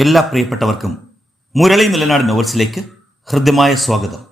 എല്ലാ പ്രിയപ്പെട്ടവർക്കും മുരളി നിലനാട് നോവൽസിലേക്ക് ഹൃദ്യമായ സ്വാഗതം.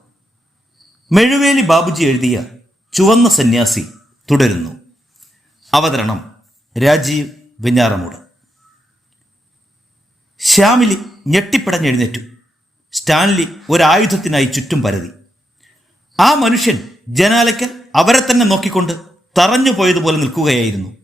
മെഴുവേലി ബാബുജി എഴുതിയ ചുവന്ന സന്യാസി തുടരുന്നു. അവതരണം രാജീവ് വെഞ്ഞാറമൂട്. ശ്യാമിലി ഞെട്ടിപ്പടഞ്ഞെഴുന്നേറ്റു. സ്റ്റാൻലി ഒരായുധത്തിനായി ചുറ്റും പരതി. ആ മനുഷ്യൻ ജനാലയ്ക്കൽ അവരെ തന്നെ നോക്കിക്കൊണ്ട് തറഞ്ഞു പോയതുപോലെ നിൽക്കുകയായിരുന്നു.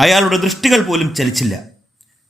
അയാളുടെ ദൃഷ്ടികൾ പോലും ചലിച്ചില്ല.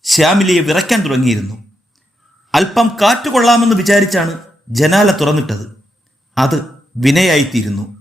ശ്യാമിലിയെ വിറയ്ക്കാൻ തുടങ്ങിയിരുന്നു. അല്പം കാറ്റുകൊള്ളാമെന്ന് വിചാരിച്ചാണ് ജനാല തുറന്നിട്ടത്. അത് വിനയായിത്തീരുന്നു.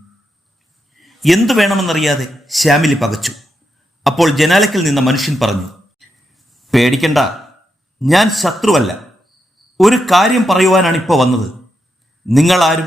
എന്തു വേണമെന്നറിയാതെ ശ്യാമിലി പകച്ചു. അപ്പോൾ ജനാലയ്ക്കൽ നിന്ന മനുഷ്യൻ പറഞ്ഞു പേടിക്കണ്ട ഞാൻ ശത്രുവല്ല. ഒരു കാര്യം പറയുവാനാണ് ഇപ്പോൾ വന്നത്. നിങ്ങളാരും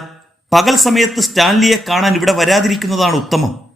പകൽ സമയത്ത് സ്റ്റാൻലിയെ കാണാൻ ഇവിടെ വരാതിരിക്കുന്നതാണ് ഉത്തമം.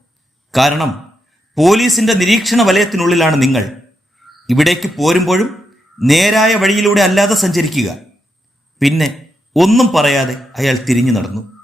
കാരണം പോലീസിന്റെ നിരീക്ഷണ വലയത്തിനുള്ളിലാണ് നിങ്ങൾ. ഇവിടേക്ക് പോരുമ്പോഴും നേരായ വഴിയിലൂടെ അല്ലാതെ സഞ്ചരിക്കുക. പിന്നെ ഒന്നും പറയാതെ അയാൾ തിരിഞ്ഞു നടന്നു.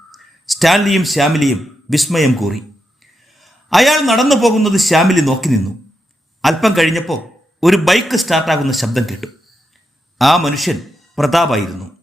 സ്റ്റാൻലിയും ശ്യാമിലിയും വിസ്മയം കൂറി. അയാൾ നടന്നു പോകുന്നത് ശ്യാമിലി നോക്കി നിന്നു. അല്പം കഴിഞ്ഞപ്പോൾ ഒരു ബൈക്ക് സ്റ്റാർട്ടാകുന്ന ശബ്ദം കേട്ടു. ആ മനുഷ്യൻ പ്രതാപായിരുന്നു.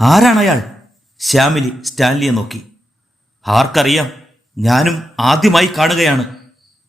ആരാണ് അയാൾ ശ്യാമിലി സ്റ്റാൻലിയെ നോക്കി. ആർക്കറിയാം? ഞാനും ആദ്യമായി കാണുകയാണ്.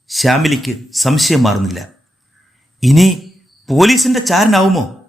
ശ്യാമിലിക്ക് സംശയം മാറുന്നില്ല. ഇനി പോലീസിന്റെ ചാരനാവുമോ?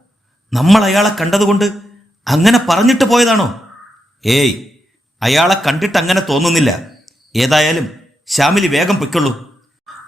നമ്മൾ അയാളെ കണ്ടതുകൊണ്ട് അങ്ങനെ പറഞ്ഞിട്ട് പോയതാണോ? ഏയ് അയാളെ കണ്ടിട്ട് അങ്ങനെ തോന്നുന്നില്ല. ഏതായാലും ശ്യാമിലി വേഗം പൊയ്ക്കൊള്ളൂ.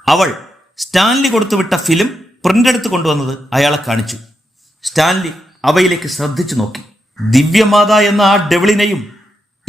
അവൾ സ്റ്റാൻലി കൊടുത്തുവിട്ട ഫിലിം പ്രിന്റ് എടുത്ത് കൊണ്ടുവന്നത് അയാളെ കാണിച്ചു. സ്റ്റാൻലി അവയിലേക്ക് ശ്രദ്ധിച്ചു നോക്കി. ദിവ്യമാത എന്ന ആ ഡെവിളിനെയും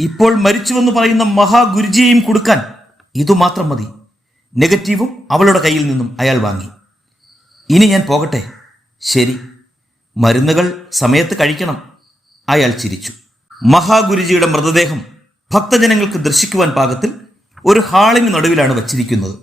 ഇപ്പോൾ മരിച്ചുവെന്ന് പറയുന്ന മഹാഗുരുജിയെയും കൊടുക്കാൻ ഇതുമാത്രം മതി. നെഗറ്റീവും അവളുടെ കയ്യിൽ നിന്നും അയാൾ വാങ്ങി. ഇനി ഞാൻ പോകട്ടെ. ശരി. മരുന്നുകൾ സമയത്ത് കഴിക്കണം. അയാൾ ചിരിച്ചു. മഹാഗുരുജിയുടെ മൃതദേഹം ഭക്തജനങ്ങൾക്ക് ദർശിക്കുവാൻ പാകത്തിൽ ഒരു ഹാളിന് നടുവിലാണ് വച്ചിരിക്കുന്നത്.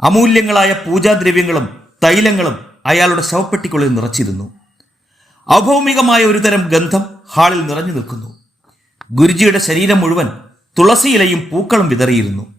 അമൂല്യങ്ങളായ പൂജാദ്രവ്യങ്ങളും തൈലങ്ങളും അയാളുടെ ശവപ്പെട്ടിക്കുള്ളിൽ നിറച്ചിരുന്നു. അഭൗമികമായ ഒരുതരം ഗന്ധം ഹാളിൽ നിറഞ്ഞു നിൽക്കുന്നു. ഗുരുജിയുടെ ശരീരം മുഴുവൻ തുളസിയിലയും പൂക്കളും വിതറിയിരുന്നു.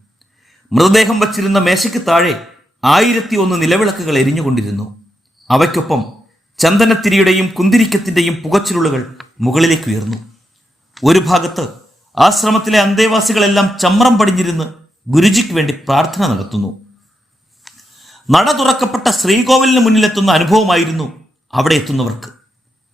മൃതദേഹം വച്ചിരുന്ന മേശയ്ക്ക് താഴെ ആയിരത്തി ഒന്ന് നിലവിളക്കുകൾ എരിഞ്ഞുകൊണ്ടിരുന്നു. അവയ്ക്കൊപ്പം ചന്ദനത്തിരിയുടെയും കുന്തിരിക്കത്തിന്റെയും പുകച്ചിലുളുകൾ മുകളിലേക്ക് ഉയർന്നു ഒരു ഭാഗത്ത് ആശ്രമത്തിലെ അന്തേവാസികളെല്ലാം ചമ്രം പടിഞ്ഞിരുന്ന് ഗുരുജിക്ക് വേണ്ടി പ്രാർത്ഥന നടത്തുന്നു. നട തുറക്കപ്പെട്ട ശ്രീകോവിലിന് മുന്നിലെത്തുന്ന അനുഭവമായിരുന്നു അവിടെ എത്തുന്നവർക്ക്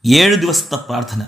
ഏഴ് ദിവസത്തെ പ്രാർത്ഥന.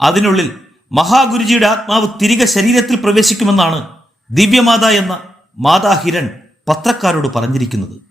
അതിനുള്ളിൽ മഹാഗുരുജിയുടെ ആത്മാവ് തിരികെ ശരീരത്തിൽ പ്രവേശിക്കുമെന്നാണ് ദിവ്യമാത എന്ന മാതാ ഹിരൺ പത്രക്കാരോട് പറഞ്ഞിരിക്കുന്നത്.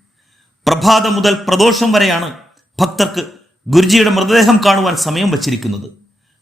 പ്രഭാതം മുതൽ പ്രദോഷം വരെയാണ് ഭക്തർക്ക് ഗുരുജിയുടെ മൃതദേഹം കാണുവാൻ സമയം വച്ചിരിക്കുന്നത്.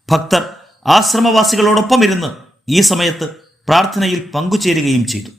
ഭക്തർ ആശ്രമവാസികളോടൊപ്പം ഇരുന്ന് ഈ സമയത്ത് പ്രാർത്ഥനയിൽ പങ്കുചേരുകയും ചെയ്തു.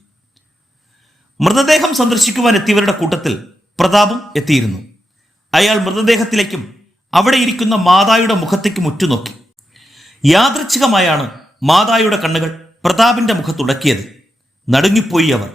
മൃതദേഹം സന്ദർശിക്കുവാൻ എത്തിയവരുടെ കൂട്ടത്തിൽ പ്രതാപും എത്തിയിരുന്നു. അയാൾ മൃതദേഹത്തിലേക്കും അവിടെ ഇരിക്കുന്ന മാതായുടെ മുഖത്തേക്കും ഉറ്റുനോക്കി. യാദൃച്ഛികമായാണ് മാതായുടെ കണ്ണുകൾ പ്രതാപിന്റെ മുഖത്തുടക്കിയത്. നടുങ്ങിപ്പോയി അവർ.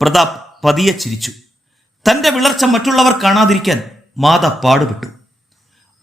പ്രതാപ് പതിയെ ചിരിച്ചു. തന്റെ വിളർച്ച മറ്റുള്ളവർ കാണാതിരിക്കാൻ മാത പാടുപെട്ടു.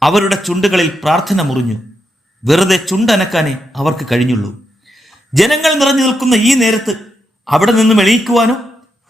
അവരുടെ ചുണ്ടുകളിൽ പ്രാർത്ഥന മുറിഞ്ഞു. വെറുതെ ചുണ്ടനക്കാനേ അവർക്ക് കഴിഞ്ഞുള്ളൂ. ജനങ്ങൾ നിറഞ്ഞു നിൽക്കുന്ന ഈ നേരത്ത് അവിടെ നിന്നും എണീക്കുവാനോ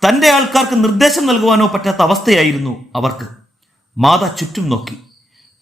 തന്റെ ആൾക്കാർക്ക് നിർദ്ദേശം നൽകുവാനോ പറ്റാത്ത അവസ്ഥയായിരുന്നു അവർക്ക്. മാത ചുറ്റും നോക്കി.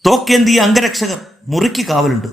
തോക്കേന്തിയ അംഗരക്ഷകർ മുറുക്കി കാവലുണ്ട്.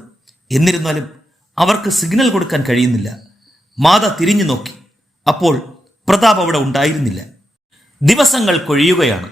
എന്നിരുന്നാലും അവർക്ക് സിഗ്നൽ കൊടുക്കാൻ കഴിയുന്നില്ല. മാത തിരിഞ്ഞു നോക്കി. അപ്പോൾ പ്രതാപ് അവിടെ ഉണ്ടായിരുന്നില്ല. ദിവസങ്ങൾ കൊഴിയുകയാണ്.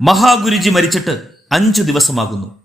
മഹാഗുരുജി മരിച്ചിട്ട് അഞ്ചു ദിവസമാകുന്നു.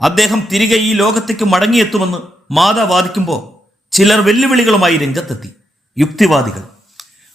അദ്ദേഹം തിരികെ ഈ ലോകത്തേക്ക് മടങ്ങിയെത്തുമെന്ന് മാതാ വാദിക്കുമ്പോൾ ചിലർ വെല്ലുവിളികളുമായി രംഗത്തെത്തി. യുക്തിവാദികൾ.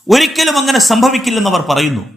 ഒരിക്കലും അങ്ങനെ സംഭവിക്കില്ലെന്നവർ പറയുന്നു.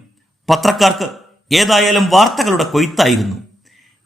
പത്രക്കാർക്ക് ഏതായാലും വാർത്തകളുടെ കൊയ്ത്തായിരുന്നു.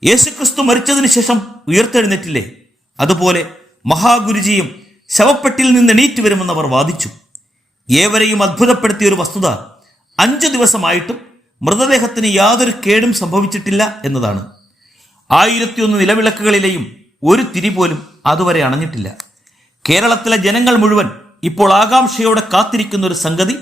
യേശുക്രിസ്തു മരിച്ചതിന് ശേഷം ഉയർത്തെഴുന്നേറ്റില്ലേ? അതുപോലെ മഹാഗുരുജിയും ശവപ്പെട്ടിൽ നിന്ന് എണീറ്റ് വരുമെന്നവർ വാദിച്ചു. ഏവരെയും അത്ഭുതപ്പെടുത്തിയ ഒരു വസ്തുത അഞ്ചു ദിവസമായിട്ടും മൃതദേഹത്തിന് യാതൊരു കേടും സംഭവിച്ചിട്ടില്ല എന്നതാണ്. ആയിരത്തിയൊന്ന് നിലവിളക്കുകളിലെയും ഒരു തിരി പോലും അതുവരെ അണഞ്ഞിട്ടില്ല. കേരളത്തിലെ ജനങ്ങൾ മുഴുവൻ ഇപ്പോൾ ആകാംക്ഷയോടെ കാത്തിരിക്കുന്ന ഒരു സംഗതി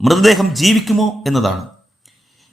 മൃതദേഹം ജീവിക്കുമോ എന്നതാണ്.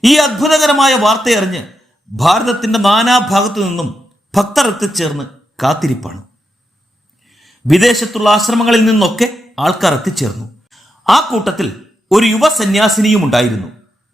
ഈ അത്ഭുതകരമായ വാർത്തയറിഞ്ഞ് ഭാരതത്തിന്റെ നാനാഭാഗത്തു നിന്നും ഭക്തർ എത്തിച്ചേർന്ന് കാത്തിരിപ്പാണ്. വിദേശത്തുള്ള ആശ്രമങ്ങളിൽ നിന്നൊക്കെ ആൾക്കാർ എത്തിച്ചേർന്നു. ആ കൂട്ടത്തിൽ ഒരു യുവ സന്യാസിനിയും ഉണ്ടായിരുന്നു.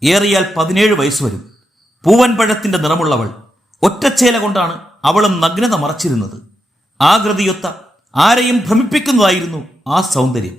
ഏറിയാൽ പതിനേഴ് വയസ്സ് വരും. പൂവൻപഴത്തിന്റെ നിറമുള്ളവൾ ഒറ്റച്ചേല കൊണ്ടാണ് അവളും നഗ്നത മറച്ചിരുന്നത്. ആകൃതിയൊത്ത ആരെയും ഭ്രമിപ്പിക്കുന്നതായിരുന്നു ആ സൗന്ദര്യം.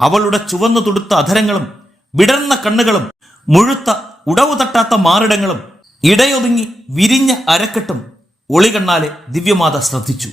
അവളുടെ ചുവന്നു തുടുത്ത അധരങ്ങളും വിടർന്ന കണ്ണുകളും മുഴുത്ത ഉടവു തട്ടാത്ത മാറിടങ്ങളും ഇടയൊതുങ്ങി വിരിഞ്ഞ അരക്കെട്ടും ഒളികണ്ണാലെ ദിവ്യമാത ശ്രദ്ധിച്ചു.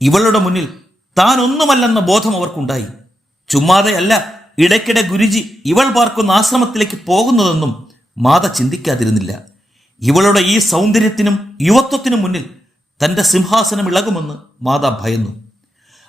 ഇവളുടെ മുന്നിൽ താൻ ഒന്നുമല്ലെന്ന ബോധം അവർക്കുണ്ടായി. ചുമ്മാതെയല്ല ഇടയ്ക്കിടെ ഗുരുജി ഇവൾ പാർക്കുന്ന ആശ്രമത്തിലേക്ക് പോകുന്നതെന്നും മാത ചിന്തിക്കാതിരുന്നില്ല. ഇവളുടെ ഈ സൗന്ദര്യത്തിനും യുവത്വത്തിനും മുന്നിൽ തന്റെ സിംഹാസനം ഇളകുമെന്ന് മാത ഭയന്നു.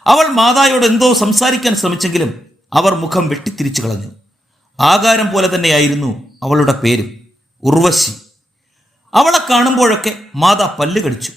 അവൾ മാതായോട് എന്തോ സംസാരിക്കാൻ ശ്രമിച്ചെങ്കിലും അവർ മുഖം വെട്ടിത്തിരിച്ചു കളഞ്ഞു. ആകാരം പോലെ തന്നെയായിരുന്നു അവളുടെ പേരും ഉർവശി. അവളെ കാണുമ്പോഴൊക്കെ മാത പല്ല് കടിച്ചു.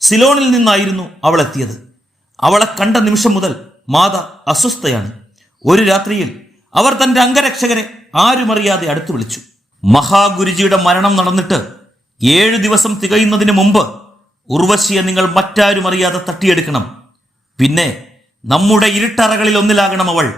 സിലോണിൽ നിന്നായിരുന്നു അവൾ എത്തിയത്. അവളെ കണ്ട നിമിഷം മുതൽ മാത അസ്വസ്ഥയാണ്. ഒരു രാത്രിയിൽ അവർ തന്റെ അംഗരക്ഷകരെ ആരുമറിയാതെ അടുത്തു വിളിച്ചു. മഹാഗുരുജിയുടെ മരണം നടന്നിട്ട് ഏഴു ദിവസം തികയുന്നതിന് മുമ്പ് ഉർവശിയെ നിങ്ങൾ മറ്റാരും അറിയാതെ തട്ടിയെടുക്കണം. പിന്നെ നമ്മുടെ ഇരുട്ടറകളിൽ ഒന്നിലാകണം അവൾ.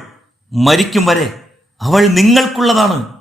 മരിക്കും വരെ അവൾ നിങ്ങൾക്കുള്ളതാണ്.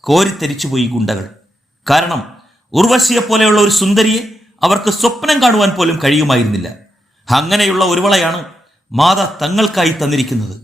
കോരിത്തരിച്ചുപോയി ഗുണ്ടകൾ. കാരണം ഉർവശിയെ പോലെയുള്ള ഒരു സുന്ദരിയെ അവർക്ക് സ്വപ്നം കാണുവാൻ പോലും കഴിയുമായിരുന്നില്ല. അങ്ങനെയുള്ള ഒരുവളയാണ് മാത തങ്ങൾക്കായി തന്നിരിക്കുന്നത്.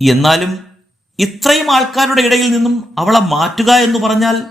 എന്നാലും ഇത്രയും ആൾക്കാരുടെ ഇടയിൽ നിന്നും അവളെ മാറ്റുക എന്ന് പറഞ്ഞാൽ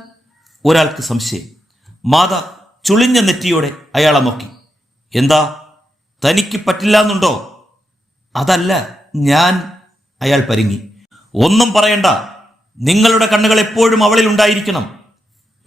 ഒരാൾക്ക് സംശയം. മാത ചുളിഞ്ഞ നെറ്റിയോടെ അയാളെ നോക്കി. എന്താ? തനിക്ക് പറ്റില്ല എന്നുണ്ടോ? അതല്ല ഞാൻ അയാൾ പരിങ്ങി. ഒന്നും പറയണ്ട. നിങ്ങളുടെ കണ്ണുകൾ എപ്പോഴും അവളിൽ ഉണ്ടായിരിക്കണം.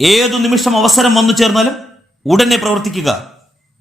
ഏതു നിമിഷം അവസരം വന്നു ചേർന്നാലും ഉടനെ പ്രവർത്തിക്കുക.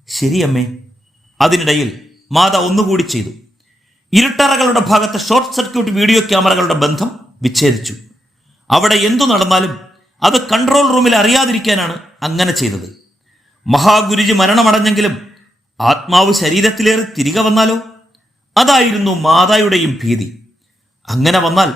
ശരിയമ്മേ. അതിനിടയിൽ മാത ഒന്നുകൂടി ചെയ്തു. ഇരുട്ടറകളുടെ ഭാഗത്ത് ഷോർട്ട് സർക്യൂട്ട് വീഡിയോ ക്യാമറകളുടെ ബന്ധം വിച്ഛേദിച്ചു. അവിടെ എന്തു നടന്നാലും അത് കൺട്രോൾ റൂമിൽ അറിയാതിരിക്കാനാണ് അങ്ങനെ ചെയ്തത്. മഹാഗുരുജി മരണമടഞ്ഞെങ്കിലും ആത്മാവ് ശരീരത്തിലേറെ തിരികെ വന്നാലോ? അതായിരുന്നു മാതായുടെയും ഭീതി. അങ്ങനെ വന്നാൽ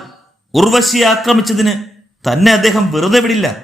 ഉർവശിയെ ആക്രമിച്ചതിന് തന്നെ അദ്ദേഹം വെറുതെ വിടില്ല.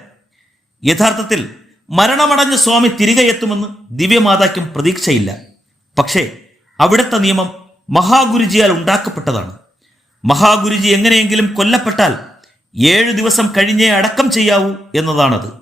യഥാർത്ഥത്തിൽ മരണമടഞ്ഞ സ്വാമി തിരികെ എത്തുമെന്ന് ദിവ്യമാതാക്കും പ്രതീക്ഷയില്ല. പക്ഷേ അവിടുത്തെ നിയമം മഹാഗുരുജിയാൽ ഉണ്ടാക്കപ്പെട്ടതാണ്. മഹാഗുരുജി എങ്ങനെയെങ്കിലും കൊല്ലപ്പെട്ടാൽ ഏഴു ദിവസം കഴിഞ്ഞേ അടക്കം ചെയ്യാവൂ എന്നതാണത്.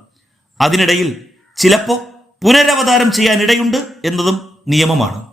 അതിനിടയിൽ ചിലപ്പോൾ പുനരവതാരം ചെയ്യാനിടയുണ്ട് എന്നതും നിയമമാണ്.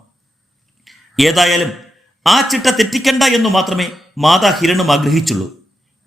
ഏതായാലും ആ ചിട്ട തെറ്റിക്കണ്ട എന്നു മാത്രമേ മാതാ ഹിരണും ആഗ്രഹിച്ചുള്ളൂ.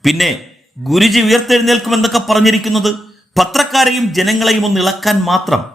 പിന്നെ ഗുരുജി ഉയർത്തെഴുന്നേൽക്കുമെന്നൊക്കെ പറഞ്ഞിരിക്കുന്നത് പത്രക്കാരെയും ജനങ്ങളെയും ഒന്ന് ഇളക്കാൻ മാത്രം.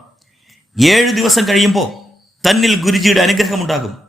ഏഴു ദിവസം കഴിയുമ്പോൾ തന്നിൽ ഗുരുജിയുടെ അനുഗ്രഹമുണ്ടാകും.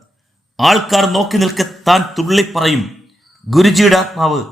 ആൾക്കാർ നോക്കി നിൽക്കെ താൻ തുള്ളിപ്പറയും. ഗുരുജിയുടെ ആത്മാവ്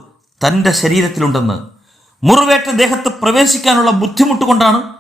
തന്റെ ശരീരത്തിലുണ്ടെന്ന്. മുറിവേറ്റ ദേഹത്ത് പ്രവേശിക്കാനുള്ള ബുദ്ധിമുട്ട് കൊണ്ടാണ്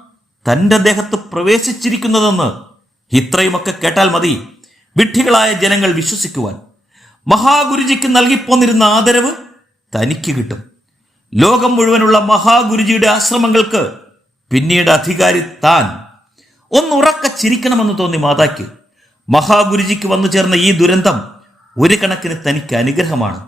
തന്റെ ദേഹത്ത് പ്രവേശിച്ചിരിക്കുന്നതെന്ന് ഇത്രയുമൊക്കെ കേട്ടാൽ മതി. വിഡ്ഢികളായ ജനങ്ങൾ വിശ്വസിക്കുവാൻ. മഹാഗുരുജിക്ക് നൽകിപ്പോന്നിരുന്ന ആദരവ് തനിക്ക് കിട്ടും. ലോകം മുഴുവനുള്ള മഹാഗുരുജിയുടെ ആശ്രമങ്ങൾക്ക് പിന്നീട് അധികാരി താൻ. ഒന്നുറക്ക ചിരിക്കണമെന്ന് തോന്നി മാതാക്ക് മഹാഗുരുജിക്ക് വന്നു ചേർന്ന ഈ ദുരന്തം ഒരു കണക്കിന് തനിക്ക് അനുഗ്രഹമാണ്.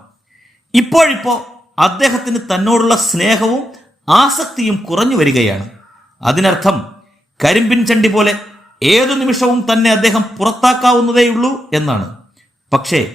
ഇപ്പോഴിപ്പോ അദ്ദേഹത്തിന് തന്നോടുള്ള സ്നേഹവും ആസക്തിയും കുറഞ്ഞു വരികയാണ്. അതിനർത്ഥം കരിമ്പിൻ ചണ്ടി പോലെ ഏതു നിമിഷവും തന്നെ അദ്ദേഹം പുറത്താക്കാവുന്നതേയുള്ളൂ എന്നാണ്. പക്ഷേ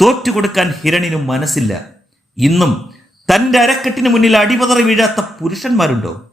തോറ്റുകൊടുക്കാൻ ഹിരണിനും മനസ്സില്ല. ഇന്നും തന്റെ അരക്കെട്ടിന് മുന്നിൽ അടിപതറി വീഴാത്ത പുരുഷന്മാരുണ്ടോ?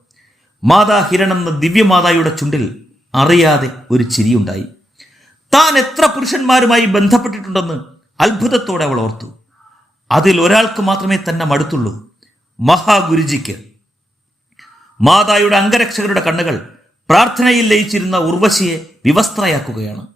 മാതാ ഹിരണെന്ന ദിവ്യമാതായുടെ ചുണ്ടിൽ അറിയാതെ ഒരു ചിരിയുണ്ടായി. താൻ എത്ര പുരുഷന്മാരുമായി ബന്ധപ്പെട്ടിട്ടുണ്ടെന്ന് അത്ഭുതത്തോടെ അവൾ ഓർത്തു. അതിൽ ഒരാൾക്ക് മാത്രമേ തന്നെ മടുത്തുള്ളൂ. മഹാഗുരുജിക്ക് മാതായുടെ അംഗരക്ഷകരുടെ കണ്ണുകൾ പ്രാർത്ഥനയിൽ ലയിച്ചിരുന്ന ഉർവശിയെ വിവസ്ത്രയാക്കുകയാണ്.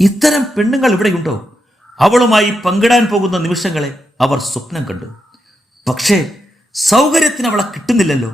ഇത്തരം പെണ്ണുങ്ങൾ ഇവിടെയുണ്ടോ? അവളുമായി പങ്കിടാൻ പോകുന്ന നിമിഷങ്ങളെ അവർ സ്വപ്നം കണ്ടു. പക്ഷേ സൗകര്യത്തിന് അവളെ കിട്ടുന്നില്ലല്ലോ.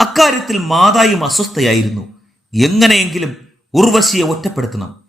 അക്കാര്യത്തിൽ മാതായും അസ്വസ്ഥയായിരുന്നു. എങ്ങനെയെങ്കിലും ഉർവശിയെ ഒറ്റപ്പെടുത്തണം.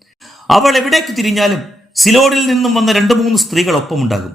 അവൾ എവിടേക്ക് തിരിഞ്ഞാലും സിലോണിൽ നിന്നും വന്ന രണ്ടു മൂന്ന് സ്ത്രീകൾ ഒപ്പമുണ്ടാകും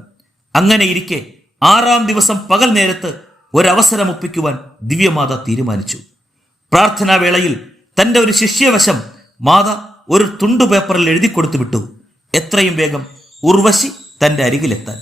അങ്ങനെ ഇരിക്കെ ആറാം ദിവസം പകൽ നേരത്ത് ഒരവസരം ഒപ്പിക്കുവാൻ ദിവ്യമാത തീരുമാനിച്ചു. പ്രാർത്ഥനാവേളയിൽ തന്റെ ഒരു ശിഷ്യവശം മാത ഒരു തുണ്ടു പേപ്പറിൽ എഴുതി കൊടുത്തു വിട്ടു. എത്രയും വേഗം ഉർവശി തന്റെ അരികിലെത്താൻ.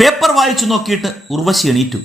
പേപ്പർ വായിച്ചു നോക്കിയിട്ട് ഉർവശി എണീറ്റു.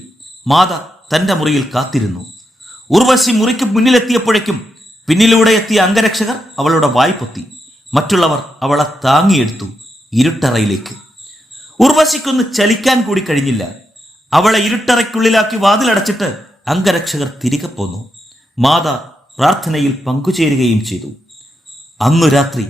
മാത തന്റെ മുറിയിൽ കാത്തിരുന്നു. ഉർവശി മുറിക്ക് മുന്നിലെത്തിയപ്പോഴേക്കും പിന്നിലൂടെ എത്തിയ അംഗരക്ഷകർ അവളുടെ വായ് പൊത്തി. മറ്റുള്ളവർ അവളെ താങ്ങിയെടുത്തു ഇരുട്ടറയിലേക്ക്. ഉർവശിക്കൊന്ന് ചലിക്കാൻ കൂടി കഴിഞ്ഞില്ല. അവളെ ഇരുട്ടറയ്ക്കുള്ളിലാക്കി വാതിലടച്ചിട്ട് അംഗരക്ഷകർ തിരികെ പോന്നു. മാത പ്രാർത്ഥനയിൽ പങ്കുചേരുകയും ചെയ്തു. അന്നു രാത്രി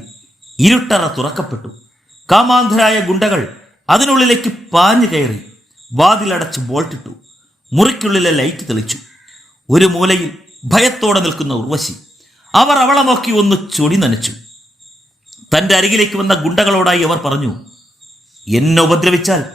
ഇരുട്ടറ തുറക്കപ്പെട്ടു. കാമാന്ധരായ ഗുണ്ടകൾ അതിനുള്ളിലേക്ക് പാഞ്ഞു കയറി വാതിലടച്ച് ബോൾട്ടിട്ടു. മുറിക്കുള്ളിലെ ലൈറ്റ് തെളിച്ചു. ഒരു മൂലയിൽ ഭയത്തോടെ നിൽക്കുന്ന ഉർവശി അവർ അവളെ നോക്കി ഒന്ന് ചൊടി നനച്ചു. തന്റെ അരികിലേക്ക് വന്ന ഗുണ്ടകളോടായി അവർ പറഞ്ഞു എന്നെ ഉപദ്രവിച്ചാൽ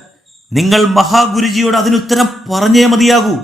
നിങ്ങൾ മഹാഗുരുജിയോട് അതിനുത്തരം പറഞ്ഞേ മതിയാകൂ.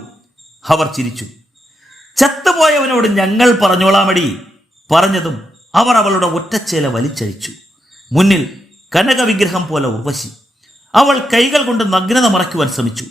അവർ ചിരിച്ചു. ചത്തുപോയവനോട് ഞങ്ങൾ പറഞ്ഞോളാമടി പറഞ്ഞതും അവർ അവളുടെ ഒറ്റച്ചേല വലിച്ചഴിച്ചു. മുന്നിൽ കനകവിഗ്രഹം പോലെ ഉർവശി. അവൾ കൈകൾ കൊണ്ട് നഗ്നത മറയ്ക്കുവാൻ ശ്രമിച്ചു.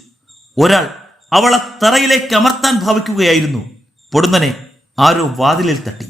ഒരാൾ അവളെ തറയിലേക്ക് അമർത്താൻ ഭാവിക്കുകയായിരുന്നു. പൊടുന്നനെ ആരോ വാതിലിൽ തട്ടി.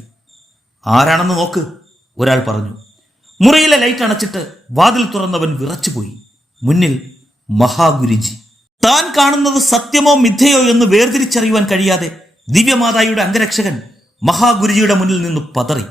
ആരാണെന്ന് നോക്ക് ഒരാൾ പറഞ്ഞു. മുറിയിലെ ലൈറ്റ് അണച്ചിട്ട് വാതിൽ തുറന്നവൻ വിറച്ചുപോയി. മുന്നിൽ മഹാഗുരുജി. താൻ കാണുന്നത് സത്യമോ മിഥ്യയോ എന്ന് വേർതിരിച്ചറിയുവാൻ കഴിയാതെ ദിവ്യമാതായുടെ അംഗരക്ഷകൻ മഹാഗുരുജിയുടെ മുന്നിൽ നിന്ന് പതറി.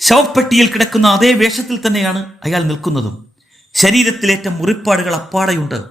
ശവപ്പെട്ടിയിൽ കിടക്കുന്ന അതേ വേഷത്തിൽ തന്നെയാണ് അയാൾ നിൽക്കുന്നതും. ശരീരത്തിലേറ്റ മുറിപ്പാടുകൾ അപ്പാടെയുണ്ട്.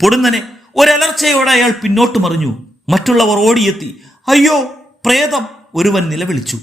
പൊടുന്നനെ ഒരലർച്ചയോടെ അയാൾ പിന്നോട്ട് മറിഞ്ഞു. മറ്റുള്ളവർ ഓടിയെത്തി. അയ്യോ പ്രേതം ഒരുവൻ നിലവിളിച്ചു.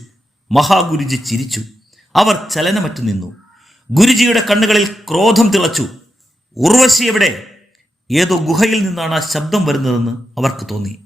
മഹാഗുരുജി ചിരിച്ചു. അവർ ചലനമറ്റു നിന്നു. ഗുരുജിയുടെ കണ്ണുകളിൽ ക്രോധം തിളച്ചു. ഉർവശി എവിടെ? ഏതോ ഗുഹയിൽ നിന്നാണ് ആ ശബ്ദം വരുന്നതെന്ന് അവർക്ക് തോന്നി.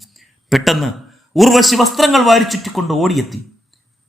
പെട്ടെന്ന് ഉർവശി വസ്ത്രങ്ങൾ വാരി ചുറ്റിക്കൊണ്ട് ഓടിയെത്തി.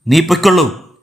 നീ പൊയ്ക്കൊള്ളൂ.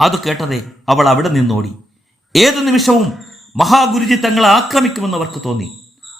അത് കേട്ടതേ അവൾ അവിടെ നിന്നോടി. ഏത് നിമിഷവും മഹാഗുരുജി തങ്ങളെ ആക്രമിക്കുമെന്ന് അവർക്ക് തോന്നി.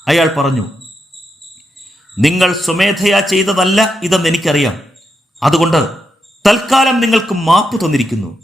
അയാൾ പറഞ്ഞു നിങ്ങൾ സ്വമേധയാ ചെയ്തതല്ല ഇതെന്ന് എനിക്കറിയാം. അതുകൊണ്ട് തൽക്കാലം നിങ്ങൾക്ക് മാപ്പ് തന്നിരിക്കുന്നു.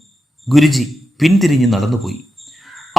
ഗുരുജി പിന്തിരിഞ്ഞ് നടന്നുപോയി.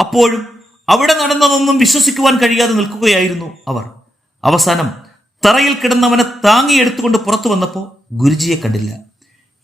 അപ്പോഴും അവിടെ നടന്നതൊന്നും വിശ്വസിക്കുവാൻ കഴിയാതെ നിൽക്കുകയായിരുന്നു അവർ. അവസാനം തറയിൽ കിടന്നവനെ താങ്ങിയെടുത്തുകൊണ്ട് പുറത്തു വന്നപ്പോൾ ഗുരുജിയെ കണ്ടില്ല.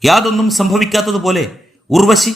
യാതൊന്നും സംഭവിക്കാത്തതുപോലെ ഉർവശി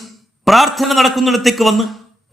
പ്രാർത്ഥന നടക്കുന്നിടത്തേക്ക് വന്ന്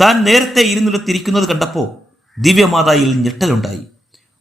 താൻ നേരത്തെ ഇരുന്നിടത്തിരിക്കുന്നത് കണ്ടപ്പോൾ ദിവ്യമാതായിൽ ഞെട്ടലുണ്ടായി.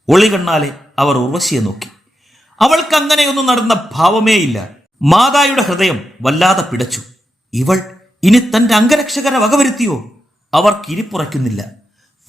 ഒളികണ്ണാലെ അവർ ഉർവശിയെ നോക്കി. അവൾക്ക് അങ്ങനെയൊന്നും നടന്ന ഭാവമേയില്ല മാതായുടെ ഹൃദയം വല്ലാതെ പിടച്ചു. ഇവൾ ഇനി തന്റെ അംഗരക്ഷകരെ വകവരുത്തിയോ? അവർ കിരിപ്പുറയ്ക്കുന്നില്ല.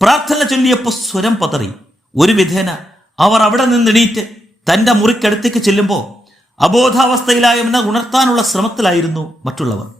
പ്രാർത്ഥന ചൊല്ലിയപ്പോൾ സ്വരം പതറി. ഒരു വിധേന അവർ അവിടെ നിന്നെണീറ്റ് തന്റെ മുറിക്കടുത്തേക്ക് ചെല്ലുമ്പോൾ അബോധാവസ്ഥയിലായവനെ ഉണർത്താനുള്ള ശ്രമത്തിലായിരുന്നു മറ്റുള്ളവർ.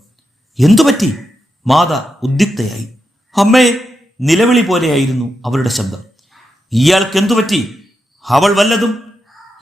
എന്തുപറ്റി മാത ഉദ്യുക്തയായി. അമ്മേ നിലവിളി പോലെയായിരുന്നു അവരുടെ ശബ്ദം. ഇയാൾക്ക് എന്തുപറ്റി അവൾ വല്ലതും?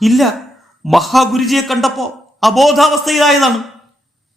ഇല്ല മഹാഗുരുജിയെ കണ്ടപ്പോൾ അബോധാവസ്ഥയിലായതാണ്.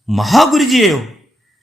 മഹാഗുരുജിയെയോ?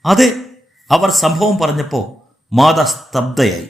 അതെ അവർ സംഭവം പറഞ്ഞപ്പോ മാത സ്തബ്ധയായി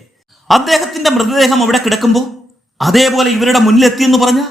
അദ്ദേഹത്തിന്റെ മൃതദേഹം അവിടെ കിടക്കുമ്പോൾ അതേപോലെ ഇവരുടെ മുന്നിലെത്തിയെന്ന് പറഞ്ഞ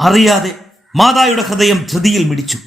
അറിയാതെ മാതായുടെ ഹൃദയം ധൃതിയിൽ മിടിച്ചു.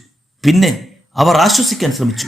പിന്നെ അവർ ആശ്വസിക്കാൻ ശ്രമിച്ചു.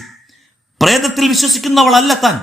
പ്രേതത്തിൽ വിശ്വസിക്കുന്നവളല്ല താൻ.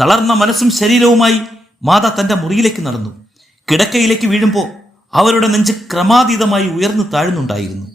തളർന്ന മനസ്സും ശരീരവുമായി മാത തന്റെ മുറിയിലേക്ക് നടന്നു. കിടക്കയിലേക്ക് വീഴുമ്പോൾ അവരുടെ നെഞ്ച് ക്രമാതീതമായി ഉയർന്നു താഴ്ന്നുണ്ടായിരുന്നു.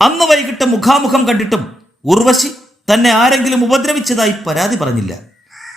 അന്ന് വൈകിട്ട് മുഖാമുഖം കണ്ടിട്ടും ഉർവശി തന്നെ ആരെങ്കിലും ഉപദ്രവിച്ചതായി പരാതി പറഞ്ഞില്ല.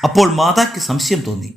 അപ്പോൾ മാതാക്ക് സംശയം തോന്നി.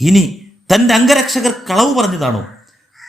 ഇനി തന്റെ അംഗരക്ഷകർ കളവ് പറഞ്ഞതാണോ?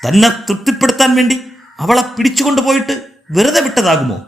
തന്നെ തൃപ്തിപ്പെടുത്താൻ വേണ്ടി അവളെ പിടിച്ചുകൊണ്ടുപോയിട്ട് വെറുതെ വിട്ടതാകുമോ?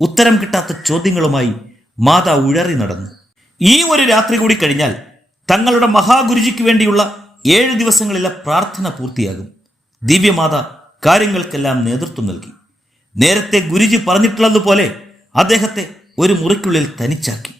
ഉത്തരം കിട്ടാത്ത ചോദ്യങ്ങളുമായി മാതാ ഉഴറി നടന്നു. ഈ ഒരു രാത്രി കൂടി കഴിഞ്ഞാൽ തങ്ങളുടെ മഹാഗുരുജിക്ക് വേണ്ടിയുള്ള ഏഴ് ദിവസങ്ങളിലെ പ്രാർത്ഥന പൂർത്തിയാകും. ദിവ്യമാത കാര്യങ്ങൾക്കെല്ലാം നേതൃത്വം നൽകി. നേരത്തെ ഗുരുജി പറഞ്ഞിട്ടുള്ളതുപോലെ അദ്ദേഹത്തെ ഒരു മുറിക്കുള്ളിൽ തനിച്ചാക്കി.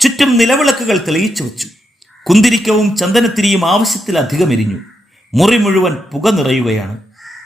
ചുറ്റും നിലവിളക്കുകൾ തെളിയിച്ചു വച്ചു. കുന്തിരിക്കവും ചന്ദനത്തിരിയും ആവശ്യത്തിലധികം എരിഞ്ഞു മുറി മുഴുവൻ പുക നിറയുകയാണ്.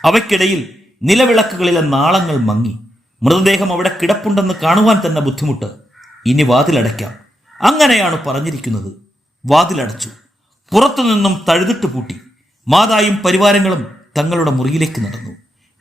അവയ്ക്കിടയിൽ നിലവിളക്കുകളിലെ നാളങ്ങൾ മങ്ങി. മൃതദേഹം അവിടെ കിടപ്പുണ്ടെന്ന് കാണുവാൻ തന്നെ ബുദ്ധിമുട്ട്. ഇനി വാതിലടയ്ക്കാം. അങ്ങനെയാണ് പറഞ്ഞിരിക്കുന്നത്. വാതിലടച്ചു. പുറത്തുനിന്നും തഴുതിട്ട് പൂട്ടി. മാതായും പരിവാരങ്ങളും തങ്ങളുടെ മുറിയിലേക്ക് നടന്നു.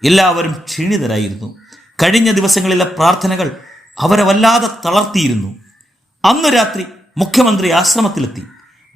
എല്ലാവരും ക്ഷീണിതരായിരുന്നു. കഴിഞ്ഞ ദിവസങ്ങളിലെ പ്രാർത്ഥനകൾ അവരെ വല്ലാതെ തളർത്തിയിരുന്നു. അന്നു രാത്രി മുഖ്യമന്ത്രി ആശ്രമത്തിലെത്തി.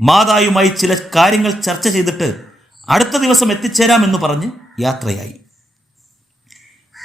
മാതായുമായി ചില കാര്യങ്ങൾ ചർച്ച ചെയ്തിട്ട് അടുത്ത ദിവസം എത്തിച്ചേരാമെന്ന് പറഞ്ഞ് യാത്രയായി.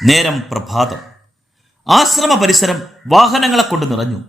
നേരം പ്രഭാതം. ആശ്രമ പരിസരം വാഹനങ്ങളെ കൊണ്ട് നിറഞ്ഞു.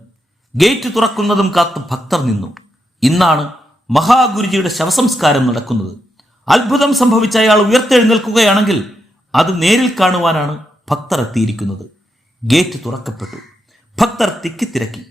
ഗേറ്റ് തുറക്കുന്നതും കാത്ത് ഭക്തർ നിന്നു. ഇന്നാണ് മഹാഗുരുജിയുടെ ശവസംസ്കാരം നടക്കുന്നത്. അത്ഭുതം സംഭവിച്ച അയാൾ ഉയർത്തെഴുന്നേൽക്കുകയാണെങ്കിൽ അത് നേരിൽ കാണുവാനാണ് ഭക്തർ എത്തിയിരിക്കുന്നത്. ഗേറ്റ് തുറക്കപ്പെട്ടു. ഭക്തർ തിക്കിത്തിരക്കി.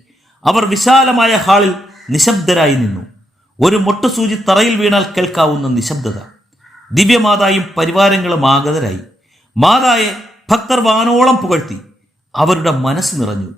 അവർ വിശാലമായ ഹാളിൽ നിശബ്ദരായി നിന്നു. ഒരു മൊട്ടുസൂചി തറയിൽ വീണാൽ കേൾക്കാവുന്ന നിശബ്ദത. ദിവ്യമാതായും പരിവാരങ്ങളും ആഗതരായി. മാതായെ ഭക്തർ വാനോളം പുകഴ്ത്തി. അവരുടെ മനസ്സ് നിറഞ്ഞു.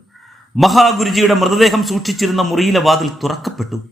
മഹാഗുരുജിയുടെ മൃതദേഹം സൂക്ഷിച്ചിരുന്ന മുറിയിലെ വാതിൽ തുറക്കപ്പെട്ടു.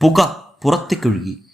പുക പുറത്തേക്കൊഴുകി.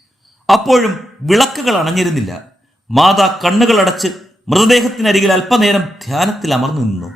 അപ്പോഴും വിളക്കുകൾ അണഞ്ഞിരുന്നില്ല. മാതാ കണ്ണുകൾ അടച്ച് മൃതദേഹത്തിനരികിൽ അല്പനേരം ധ്യാനത്തിൽ അമർന്നു നിന്നു.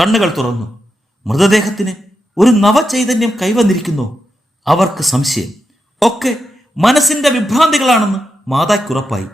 കണ്ണുകൾ തുറന്നു. മൃതദേഹത്തിന് ഒരു നവചൈതന്യം കൈവന്നിരിക്കുന്നു. അവർക്ക് സംശയം. ഒക്കെ മനസ്സിന്റെ വിഭ്രാന്തികളാണെന്ന് മാതാക്കുറപ്പായി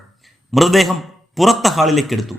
മൃതദേഹം പുറത്ത ഹാളിലേക്ക് എടുത്തു.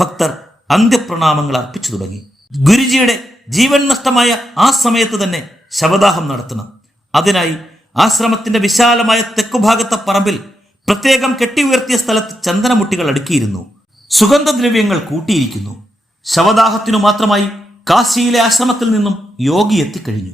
ഭക്തർ അന്ത്യപ്രണാമങ്ങൾ അർപ്പിച്ചു തുടങ്ങി. ഗുരുജിയുടെ ജീവൻ നഷ്ടമായ ആ സമയത്ത് തന്നെ ശവദാഹം നടത്തണം. അതിനായി ആശ്രമത്തിന്റെ വിശാലമായ തെക്കുഭാഗത്തെ പറമ്പിൽ പ്രത്യേകം കെട്ടി ഉയർത്തിയ സ്ഥലത്ത് ചന്ദനമുട്ടികൾ അടുക്കിയിരുന്നു. സുഗന്ധദ്രവ്യങ്ങൾ കൂട്ടിയിരിക്കുന്നു. ശവദാഹത്തിനു മാത്രമായി കാശിയിലെ ആശ്രമത്തിൽ നിന്നും യോഗി എത്തിക്കഴിഞ്ഞു.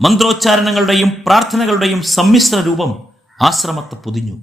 മന്ത്രോച്ചാരണങ്ങളുടെയും പ്രാർത്ഥനകളുടെയും സമ്മിശ്ര രൂപം ആശ്രമത്തെ പൊതിഞ്ഞു.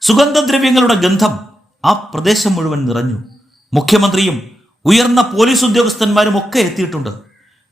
സുഗന്ധദ്രവ്യങ്ങളുടെ ഗന്ധം ആ പ്രദേശം മുഴുവൻ നിറഞ്ഞു. മുഖ്യമന്ത്രിയും ഉയർന്ന പോലീസ് ഉദ്യോഗസ്ഥന്മാരും ഒക്കെ എത്തിയിട്ടുണ്ട്.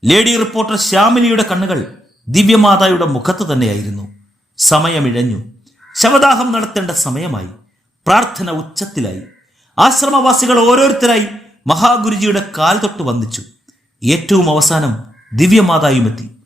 ലേഡി റിപ്പോർട്ടർ ശ്യാമിലിയുടെ കണ്ണുകൾ ദിവ്യമാതായുടെ മുഖത്ത് തന്നെയായിരുന്നു. സമയമിഴഞ്ഞു. ശവദാഹം നടത്തേണ്ട സമയമായി. പ്രാർത്ഥന ഉച്ചത്തിലായി. ആശ്രമവാസികൾ ഓരോരുത്തരായി മഹാഗുരുജിയുടെ കാൽ തൊട്ട് വന്ദിച്ചു. ഏറ്റവും അവസാനം ദിവ്യമാതായുമെത്തി.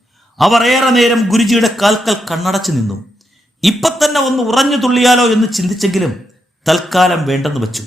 അവർ ഏറെ നേരം ഗുരുജിയുടെ കാൽക്കൽ കണ്ണടച്ചു നിന്നു. ഇപ്പൊ തന്നെ ഒന്ന് ഉറഞ്ഞു തുള്ളിയാലോ എന്ന് ചിന്തിച്ചെങ്കിലും തൽക്കാലം വേണ്ടെന്ന് വെച്ചു.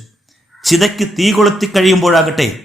ചിതയ്ക്ക് തീ കൊളുത്തി കഴിയുമ്പോഴാകട്ടെ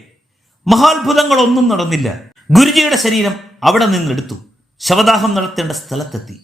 മഹാത്ഭുതങ്ങളൊന്നും നടന്നില്ല. ഗുരുജിയുടെ ശരീരം അവിടെ നിന്നെടുത്തു. ശവദാഹം നടത്തേണ്ട സ്ഥലത്തെത്തി.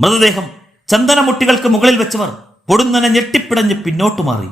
മൃതദേഹം ചന്ദനമുട്ടികൾക്ക് മുകളിൽ വെച്ചവർ പൊടുന്നനെ ഞെട്ടിപ്പിടഞ്ഞ് പിന്നോട്ടു മാറി.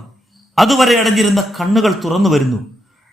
അതുവരെ അടഞ്ഞിരുന്ന കണ്ണുകൾ തുറന്നു വരുന്നു.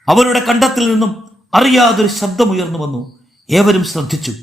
അവരുടെ കണ്ടത്തിൽ നിന്നും അറിയാതൊരു ശബ്ദമുയർന്നു വന്നു. ഏവരും ശ്രദ്ധിച്ചു.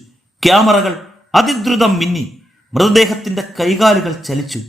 ക്യാമറകൾ അതിദ്രുതം മിന്നി മൃതദേഹത്തിന്റെ കൈകാലുകൾ ചലിച്ചു.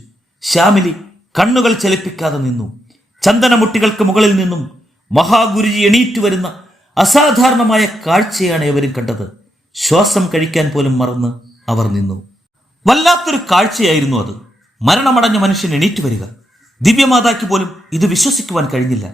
ശ്യാമിലി കണ്ണുകൾ ചലിപ്പിക്കാതെ നിന്നു. ചന്ദനമുട്ടികൾക്ക് മുകളിൽ നിന്നും മഹാഗുരുജി എണീറ്റു വരുന്ന അസാധാരണമായ കാഴ്ചയാണ് ഇവരും കണ്ടത്. ശ്വാസം കഴിക്കാൻ പോലും മറന്ന് അവർ നിന്നു. വല്ലാത്തൊരു കാഴ്ചയായിരുന്നു അത്. മരണമടഞ്ഞ മനുഷ്യൻ എണീറ്റ് വരിക. ദിവ്യമാതാക്ക് പോലും ഇത് വിശ്വസിക്കുവാൻ കഴിഞ്ഞില്ല.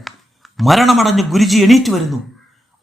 മരണമടഞ്ഞ ഗുരുജി എണീറ്റ് വരുന്നു.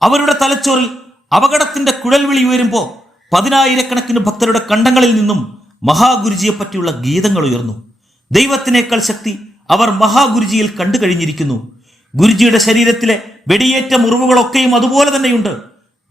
അവരുടെ തലച്ചോറിൽ അപകടത്തിന്റെ കുഴൽവിളി ഉയരുമ്പോൾ പതിനായിരക്കണക്കിന് ഭക്തരുടെ കണ്ടങ്ങളിൽ നിന്നും മഹാഗുരുജിയെ പറ്റിയുള്ള ഗീതങ്ങൾ ഉയർന്നു. ദൈവത്തിനേക്കാൾ ശക്തി അവർ മഹാഗുരുജിയിൽ കണ്ടു കഴിഞ്ഞിരിക്കുന്നു. ഗുരുജിയുടെ ശരീരത്തിലെ വെടിയേറ്റ മുറിവുകളൊക്കെയും അതുപോലെ തന്നെയുണ്ട്.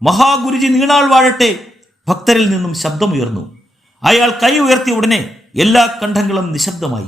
മഹാഗുരുജി നീണാൾ വാഴട്ടെ ഭക്തരിൽ നിന്നും ശബ്ദമുയർന്നു. അയാൾ കൈ ഉയർത്തിയ ഉടനെ എല്ലാ കണ്ഠങ്ങളും നിശബ്ദമായി.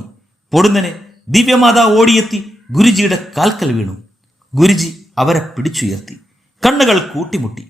പൊടുന്നനെ ദിവ്യമാത ഓടിയെത്തി ഗുരുജിയുടെ കാൽക്കൽ വീണു. ഗുരുജി അവരെ പിടിച്ചുയർത്തി. കണ്ണുകൾ കൂട്ടിമുട്ടി.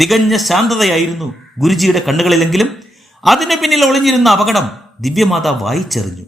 തികഞ്ഞ ശാന്തതയായിരുന്നു ഗുരുജിയുടെ കണ്ണുകളിലെങ്കിലും. അതിന് പിന്നിൽ ഒളിഞ്ഞിരുന്ന അപകടം ദിവ്യമാത വായിച്ചെറിഞ്ഞു.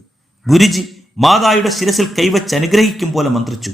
ഗുരുജി മാതായുടെ ശിരസിൽ കൈവച്ച് അനുഗ്രഹിക്കും പോലെ മന്ത്രിച്ചു.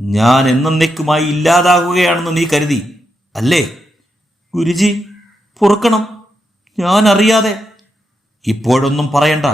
ഞാൻ എന്നേക്കുമായി ഇല്ലാതാകുകയാണെന്ന് നീ കരുതി അല്ലേ? ഗുരുജി പൊറുക്കണം. ഞാൻ അറിയാതെ. ഇപ്പോഴൊന്നും പറയണ്ട.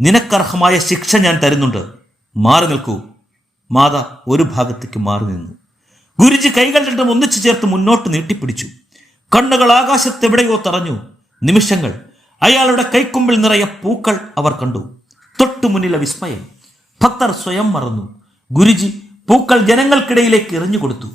നിനക്കർഹമായ ശിക്ഷ ഞാൻ തരുന്നുണ്ട്. മാറി നിൽക്കൂ. മാത ഒരു ഭാഗത്തേക്ക് മാറി നിന്നു. ഗുരുജി കൈകൾ രണ്ടും ഒന്നിച്ചു ചേർത്ത് മുന്നോട്ട് നീട്ടിപ്പിടിച്ചു. കണ്ണുകൾ ആകാശത്തെവിടെയോ തറഞ്ഞു. നിമിഷങ്ങൾ. അയാളുടെ കൈക്കുമ്പിൽ നിറയെ പൂക്കൾ അവർ കണ്ടു. തൊട്ടു മുന്നിലെ വിസ്മയം. ഭക്തർ സ്വയം മറന്നു. ഗുരുജി പൂക്കൾ ജനങ്ങൾക്കിടയിലേക്ക് എറിഞ്ഞു കൊടുത്തു.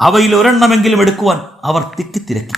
അവയിൽ ഒരെണ്ണമെങ്കിലും എടുക്കുവാൻ അവർ തിക്കിത്തിരക്കി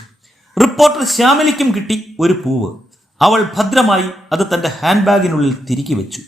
റിപ്പോർട്ടർ ശ്യാമലിക്കും കിട്ടി ഒരു പൂവ്. അവൾ ഭദ്രമായി അത് തന്റെ ഹാൻഡ് ബാഗിനുള്ളിൽ തിരികെ വെച്ചു.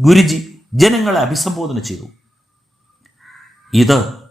ഗുരുജി ജനങ്ങളെ അഭിസംബോധന ചെയ്തു. ഇത്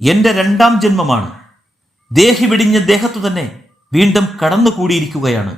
എന്റെ രണ്ടാം ജന്മമാണ്. ദേഹി വെടിഞ്ഞ ദേഹത്തു തന്നെ വീണ്ടും കടന്നുകൂടിയിരിക്കുകയാണ്.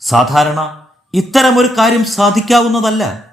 സാധാരണ ഇത്തരമൊരു കാര്യം സാധിക്കാവുന്നതല്ല.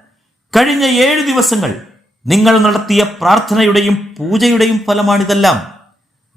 കഴിഞ്ഞ ഏഴ് ദിവസങ്ങൾ നിങ്ങൾ നടത്തിയ പ്രാർത്ഥനയുടെയും പൂജയുടെയും ഫലമാണിതെല്ലാം.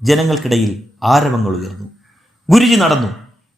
ജനങ്ങൾക്കിടയിൽ ആരവങ്ങൾ ഉയർന്നു. ഗുരുജി നടന്നു.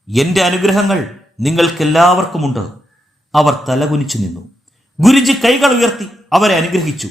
എന്റെ അനുഗ്രഹങ്ങൾ നിങ്ങൾക്കെല്ലാവർക്കുമുണ്ട്. അവർ തലകുനിച്ചു നിന്നു. ഗുരുജി കൈകൾ ഉയർത്തി അവരെ അനുഗ്രഹിച്ചു.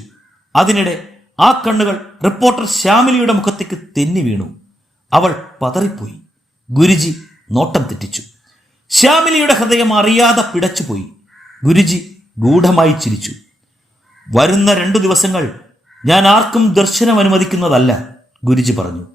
അതിനിടെ ആ കണ്ണുകൾ റിപ്പോർട്ടർ ശ്യാമിലിയുടെ മുഖത്തേക്ക് തെന്നി വീണു. അവൾ പതറിപ്പോയി. ഗുരുജി നോട്ടം തെറ്റിച്ചു. ശ്യാമിലിയുടെ ഹൃദയം അറിയാതെ പിടച്ചുപോയി. ഗുരുജി ഗൂഢമായി ചിരിച്ചു. വരുന്ന രണ്ടു ദിവസങ്ങൾ ഞാൻ ആർക്കും ദർശനം അനുവദിക്കുന്നതല്ല ഗുരുജി പറഞ്ഞു.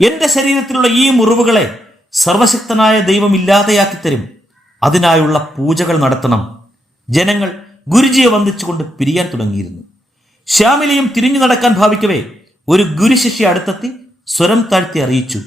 എന്റെ ശരീരത്തിലുള്ള ഈ മുറിവുകളെ സർവശക്തനായ ദൈവം ഇല്ലാതെയാക്കി തരും അതിനായുള്ള പൂജകൾ നടത്തണം. ജനങ്ങൾ ഗുരുജിയെ വന്ദിച്ചുകൊണ്ട് പിരിയാൻ തുടങ്ങിയിരുന്നു. ശ്യാമിലിയും തിരിഞ്ഞു നടക്കാൻ ഭാവിക്കവേ ഒരു ഗുരുശിഷ്യ അടുത്തെത്തി സ്വരം താഴ്ത്തി അറിയിച്ചു.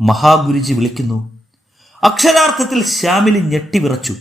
മഹാഗുരുജി വിളിക്കുന്നു അക്ഷരാർത്ഥത്തിൽ ശ്യാമിലി ഞെട്ടിവിറച്ചു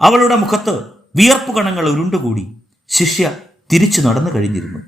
അവളുടെ മുഖത്ത് വിയർപ്പ് കണങ്ങൾ ഉരുണ്ടുകൂടി. ശിഷ്യ തിരിച്ചു നടന്നു കഴിഞ്ഞിരുന്നു.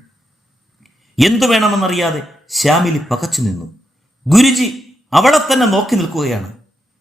എന്തു വേണമെന്നറിയാതെ ശ്യാമിലി പകച്ചു നിന്നു. ഗുരുജി അവളെ തന്നെ നോക്കി നിൽക്കുകയാണ്.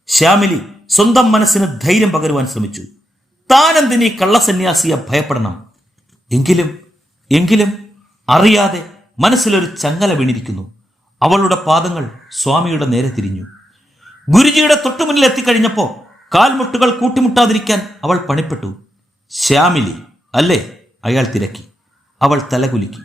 ശ്യാമിലി സ്വന്തം മനസ്സിന് ധൈര്യം പകരുവാൻ ശ്രമിച്ചു. താനെന്തിനീ കള്ളസന്യാസിയെ ഭയപ്പെടണം? എങ്കിലും എങ്കിലും അറിയാതെ മനസ്സിലൊരു ചങ്ങല വീണിരിക്കുന്നു. അവളുടെ പാദങ്ങൾ സ്വാമിയുടെ നേരെ തിരിഞ്ഞു. ഗുരുജിയുടെ തൊട്ടുമുന്നിൽ എത്തിക്കഴിഞ്ഞപ്പോൾ കാൽമുട്ടുകൾ കൂട്ടിമുട്ടാതിരിക്കാൻ അവൾ പണിപ്പെട്ടു. ശ്യാമിലി അല്ലേ? അയാൾ തിരക്കി. അവൾ തലകുലുക്കി.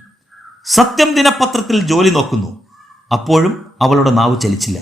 സത്യം ദിനപത്രത്തിൽ ജോലി നോക്കുന്നു. അപ്പോഴും അവളുടെ നാവ് ചലിച്ചില്ല.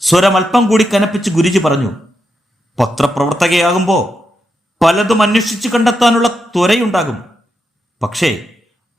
സ്വരം അല്പം കൂടി കനപ്പിച്ച് ഗുരുജി പറഞ്ഞു പത്രപ്രവർത്തകയാകുമ്പോൾ പലതും അന്വേഷിച്ച് കണ്ടെത്താനുള്ള ത്വരയുണ്ടാകും. പക്ഷേ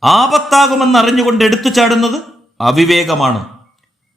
ആപത്താകുമെന്നറിഞ്ഞുകൊണ്ട് എടുത്തു ചാടുന്നത് അവിവേകമാണ്.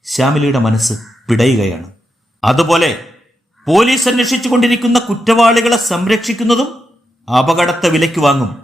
ശ്യാമിലിയുടെ മനസ്സ് പിടയുകയാണ്. അതുപോലെ പോലീസ് അന്വേഷിച്ചു കൊണ്ടിരിക്കുന്ന കുറ്റവാളികളെ സംരക്ഷിക്കുന്നതും അപകടത്തെ വിലയ്ക്ക് വാങ്ങും.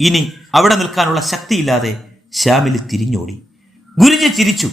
ഇനി അവിടെ നിൽക്കാനുള്ള ശക്തിയില്ലാതെ ശ്യാമിലി തിരിഞ്ഞോടി. ഗുരുജി ചിരിച്ചു.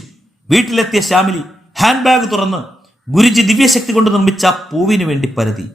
വീട്ടിലെത്തിയ ശ്യാമിലി ഹാൻഡ് ബാഗ് തുറന്ന് ഗുരുജി ദിവ്യശക്തി കൊണ്ട് നിർമ്മിച്ച പൂവിന് വേണ്ടി പരതി.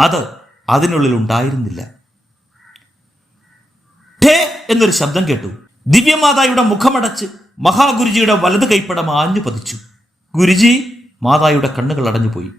അത് അതിനുള്ളിൽ ഉണ്ടായിരുന്നില്ല എന്നൊരു ശബ്ദം കേട്ടു. ദിവ്യമാതായുടെ മുഖമടച്ച് മഹാഗുരുജിയുടെ വലത് കൈപ്പടം ആഞ്ഞു പതിച്ചു. ഗുരുജി മാതായുടെ കണ്ണുകൾ അടഞ്ഞുപോയി.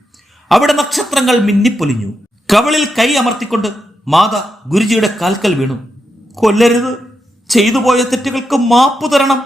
അവിടെ നക്ഷത്രങ്ങൾ മിന്നിപ്പൊലിഞ്ഞു. കവളിൽ കൈ അമർത്തിക്കൊണ്ട് മാത ഗുരുജിയുടെ കാൽക്കൽ വീണു. കൊല്ലരുത്. ചെയ്തു പോയ തെറ്റുകൾക്ക് മാപ്പു തരണം.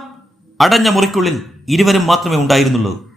അടഞ്ഞ മുറിക്കുള്ളിൽ ഇരുവരും മാത്രമേ ഉണ്ടായിരുന്നുള്ളൂ.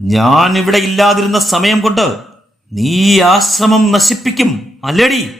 ഞാൻ ഇവിടെ ഇല്ലാതിരുന്ന സമയം കൊണ്ട് നീ ആശ്രമം നശിപ്പിക്കും. അല്ലടി.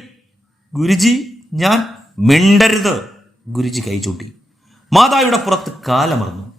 ഗുരുജി ഞാൻ മിണ്ടരുത്. ഗുരുജി കൈ ചൂണ്ടി മാതായുടെ പുറത്ത് കാലമർന്നു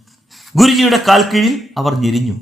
ഗുരുജിയുടെ കാൽ കീഴിൽ അവർ ഞെരിഞ്ഞു.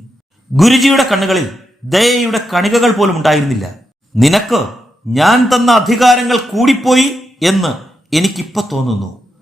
ഗുരുജിയുടെ കണ്ണുകളിൽ ദയയുടെ കണികകൾ പോലും ഉണ്ടായിരുന്നില്ല. നിനക്ക് ഞാൻ തന്ന അധികാരങ്ങൾ കൂടിപ്പോയി എന്ന് എനിക്കിപ്പോ തോന്നുന്നു.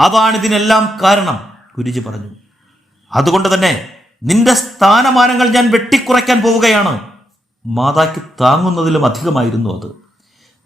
അതാണ് ഇതിനെല്ലാം കാരണം ഗുരുജി പറഞ്ഞു. അതുകൊണ്ട് തന്നെ നിന്റെ സ്ഥാനമാനങ്ങൾ ഞാൻ വെട്ടിക്കുറയ്ക്കാൻ പോവുകയാണ്. മാതായ്ക്ക് താങ്ങുന്നതിലും അധികമായിരുന്നു അത്.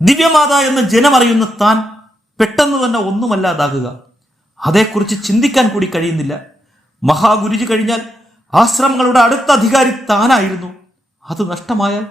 ദിവ്യമാതാ എന്ന് ജനമറിയുന്ന താൻ പെട്ടെന്ന് തന്നെ ഒന്നുമല്ലാതാകുക. അതേക്കുറിച്ച് ചിന്തിക്കാൻ കൂടി കഴിയുന്നില്ല. മഹാഗുരുജി കഴിഞ്ഞാൽ ആശ്രമങ്ങളുടെ അടുത്ത അധികാരി താനായിരുന്നു. അത് നഷ്ടമായാൽ?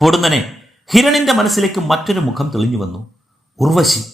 പൊടുന്നനെ ഹിരണിന്റെ മനസ്സിലേക്ക് മറ്റൊരു മുഖം തെളിഞ്ഞു വന്നു. ഉർവശി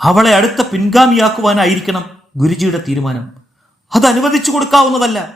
അവളെ അടുത്ത പിൻഗാമിയാക്കുവാനായിരിക്കണം ഗുരുജിയുടെ തീരുമാനം. അത് അനുവദിച്ചു കൊടുക്കാവുന്നതല്ല.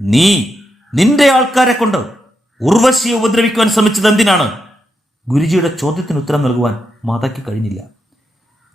നീ നിന്റെ ആൾക്കാരെ കൊണ്ട് ഉർവശിയെ ഉപദ്രവിക്കുവാൻ ശ്രമിച്ചത് എന്തിനാണ്? ഗുരുജിയുടെ ചോദ്യത്തിന് ഉത്തരം നൽകുവാൻ മാതയ്ക്ക് കഴിഞ്ഞില്ല.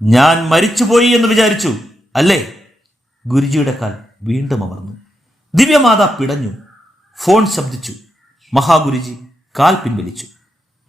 ഞാൻ മരിച്ചുപോയി എന്ന് വിചാരിച്ചു അല്ലേ? ഗുരുജിയുടെ കാൽ വീണ്ടും അമർന്നു. ദിവ്യമാത പിടഞ്ഞു. ഫോൺ ശബ്ദിച്ചു. മഹാഗുരുജി കാൽ പിൻവലിച്ചു.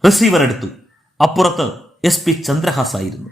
റിസീവർ എടുത്തു. അപ്പുറത്ത് എസ് പി ചന്ദ്രഹാസ് ആയിരുന്നു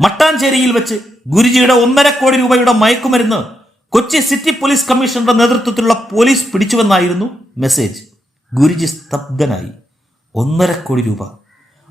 മട്ടാഞ്ചേരിയിൽ വെച്ച് ഗുരുജിയുടെ ഒന്നര കോടി രൂപയുടെ മയക്കുമരുന്ന് കൊച്ചി സിറ്റി പോലീസ് കമ്മീഷണറുടെ നേതൃത്വത്തിലുള്ള പോലീസ് പിടിച്ചുവെന്നായിരുന്നു മെസ്സേജ് ഗുരുജി സ്തബ്ധനായി. ഒന്നര കോടി രൂപ.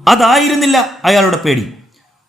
അതായിരുന്നില്ല അയാളുടെ പേടി.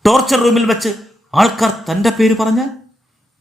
ടോർച്ചർ റൂമിൽ വെച്ച് ആൾക്കാർ തന്റെ പേര് പറഞ്ഞാൽ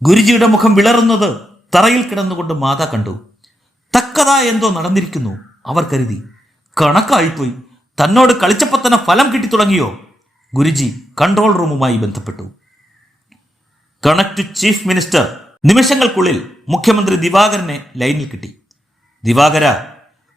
ഗുരുജിയുടെ മുഖം വിളറുന്നത് തറയിൽ കിടന്നുകൊണ്ട് മാത കണ്ടു. തക്കതായ എന്തോ നടന്നിരിക്കുന്നു അവർ കരുതി. കണക്കായിപ്പോയി. തന്നോട് കളിച്ചപ്പോൾ തന്നെ ഫലം കിട്ടി തുടങ്ങിയോ? ഗുരുജി കൺട്രോൾ റൂമുമായി ബന്ധപ്പെട്ടു. Connect chief minister. നിമിഷങ്ങൾക്കുള്ളിൽ മുഖ്യമന്ത്രി ദിവാകരനെ ലൈനിൽ കിട്ടി. ദിവാകര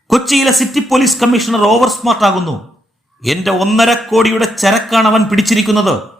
കൊച്ചിയിലെ city police commissioner over smart ആകുന്നു എന്റെ ഒന്നര കോടിയുടെ ചരക്കാണ് അവൻ പിടിച്ചിരിക്കുന്നത്.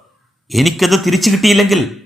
എനിക്കത് തിരിച്ചു കിട്ടിയില്ലെങ്കിൽ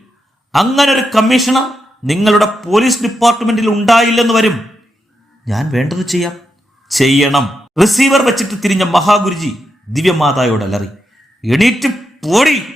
അങ്ങനൊരു കമ്മീഷണർ നിങ്ങളുടെ പോലീസ് ഡിപ്പാർട്ട്മെന്റിൽ ഉണ്ടായില്ലെന്ന് വരും. ഞാൻ വേണ്ടത് ചെയ്യാം. ചെയ്യണം. റിസീവർ വെച്ചിട്ട് തിരിഞ്ഞ മഹാഗുരുജി ദിവ്യമാതായോട് അലറി എണീറ്റ് പോടി.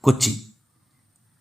കൊച്ചി.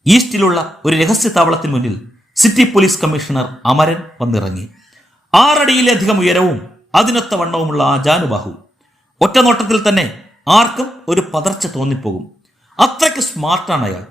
ഈസ്റ്റിലുള്ള ഒരു രഹസ്യ താവളത്തിന് മുന്നിൽ സിറ്റി പോലീസ് കമ്മീഷണർ അമരൻ വന്നിറങ്ങി. ആറടിയിലധികം ഉയരവും അതിനൊത്ത വണ്ണവുമുള്ള ആ ജാനുബാഹു. ഒറ്റനോട്ടത്തിൽ തന്നെ ആർക്കും ഒരു പതർച്ച തോന്നിപ്പോകും. അത്രയ്ക്ക് സ്മാർട്ടാണ് അയാൾ.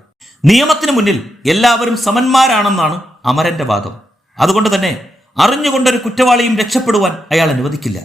നിയമത്തിന് മുന്നിൽ എല്ലാവരും സമന്മാരാണെന്നാണ് അമരന്റെ വാദം. അതുകൊണ്ട് തന്നെ അറിഞ്ഞുകൊണ്ടൊരു കുറ്റവാളിയും രക്ഷപ്പെടുവാൻ അയാൾ അനുവദിക്കില്ല.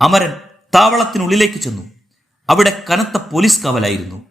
അമരൻ താവളത്തിനുള്ളിലേക്ക് ചെന്നു. അവിടെ കനത്ത പോലീസ് കാവലായിരുന്നു.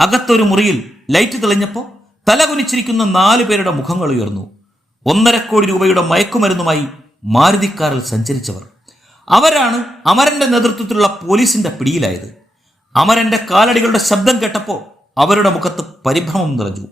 അകത്തൊരു മുറിയിൽ ലൈറ്റ് തെളിഞ്ഞപ്പോൾ തലകുനിച്ചിരിക്കുന്ന നാലു പേരുടെ മുഖങ്ങൾ ഉയർന്നു. ഒന്നര കോടി രൂപയുടെ മയക്കുമരുന്നുമായി മാരുതിക്കാറിൽ സഞ്ചരിച്ചവർ. അവരാണ് അമരന്റെ നേതൃത്വത്തിലുള്ള പോലീസിന്റെ പിടിയിലായത്. അമരന്റെ കാലടികളുടെ ശബ്ദം കേട്ടപ്പോൾ അവരുടെ മുഖത്ത് പരിഭ്രമം നിറഞ്ഞു.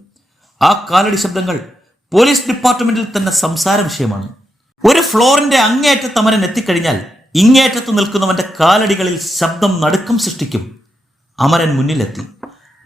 ആ കാലടി ശബ്ദങ്ങൾ പോലീസ് ഡിപ്പാർട്ട്മെന്റിൽ തന്നെ സംസാര വിഷയമാണ്. ഒരു ഫ്ലോറിന്റെ അങ്ങേയറ്റത്ത് അമരൻ എത്തിക്കഴിഞ്ഞാൽ ഇങ്ങേറ്റത്ത് നിൽക്കുന്നവന്റെ കാലടികളിൽ ശബ്ദം നടുക്കം സൃഷ്ടിക്കും. അമരൻ മുന്നിലെത്തി.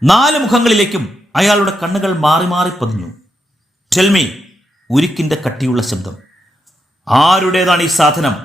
നാല് മുഖങ്ങളിലേക്കും അയാളുടെ കണ്ണുകൾ മാറി മാറി പതിഞ്ഞു. ടെൽമി ഉരുക്കിന്റെ കട്ടിയുള്ള ശബ്ദം. ആരുടേതാണ് ഈ സാധനം?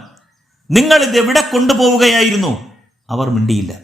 നിങ്ങൾ ഇത് എവിടെ കൊണ്ടുപോവുകയായിരുന്നു? അവർ മിണ്ടിയില്ല.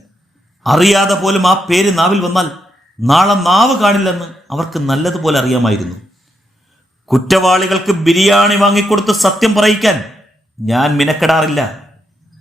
അറിയാതെ പോലും ആ പേര് നാവിൽ വന്നാൽ നാളെ നാവ് കാണില്ലെന്ന് അവർക്ക് നല്ലതുപോലെ അറിയാമായിരുന്നു. കുറ്റവാളികൾക്ക് ബിരിയാണി വാങ്ങിക്കൊടുത്ത് സത്യം പറയിക്കാൻ ഞാൻ മിനക്കെടാറില്ല.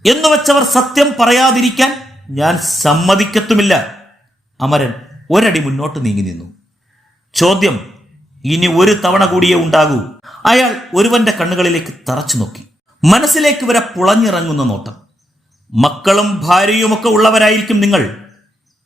എന്ന് വെച്ചവർ സത്യം പറയാതിരിക്കാൻ ഞാൻ സമ്മതിക്കത്തുമില്ല. അമരൻ ഒരടി മുന്നോട്ട് നീങ്ങി നിന്നു. ചോദ്യം ഇനി ഒരു തവണ കൂടിയേ ഉണ്ടാകൂ. അയാൾ ഒരുവന്റെ കണ്ണുകളിലേക്ക് തറച്ചു നോക്കി. മനസ്സിലേക്ക് വരെ പുളഞ്ഞിറങ്ങുന്ന നോട്ടം. മക്കളും ഭാര്യയുമൊക്കെ ഉള്ളവരായിരിക്കും നിങ്ങൾ.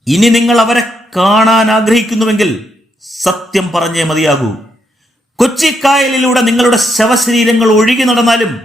ഇനി നിങ്ങൾ അവരെ കാണാൻ ആഗ്രഹിക്കുന്നുവെങ്കിൽ സത്യം പറഞ്ഞേ മതിയാകൂ. കൊച്ചിക്കായലിലൂടെ നിങ്ങളുടെ ശവശരീരങ്ങൾ ഒഴുകി നടന്നാലും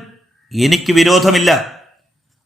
എനിക്ക് വിരോധമില്ല.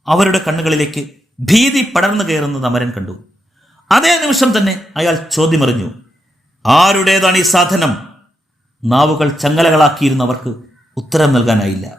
അവരുടെ കണ്ണുകളിലേക്ക് ഭീതി പടർന്നു കയറുന്നത് അമരൻ കണ്ടു. അതേ നിമിഷം തന്നെ അയാൾ ചോദ്യമറിഞ്ഞു. ആരുടേതാണ് ഈ സാധനം? നാവുകൾ ചങ്ങലകളാക്കിയിരുന്നവർക്ക് ഉത്തരം നൽകാനായില്ല.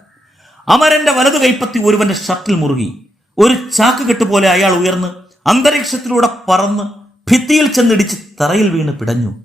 അമരന്റെ വലതു കൈപ്പത്തി ഒരുവന്റെ ഷർട്ടിൽ മുറുകി. ഒരു ചാക്ക് കെട്ടുപോലെ അയാൾ ഉയർന്ന് അന്തരീക്ഷത്തിലൂടെ പറന്ന് ഭിത്തിയിൽ ചെന്നിടിച്ച് തറയിൽ വീണ് പിടഞ്ഞു.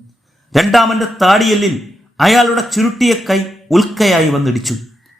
രണ്ടാമന്റെ താടിയല്ലിൽ അയാളുടെ ചുരുട്ടിയ കൈ ഉൽക്കയായി വന്നിടിച്ചു.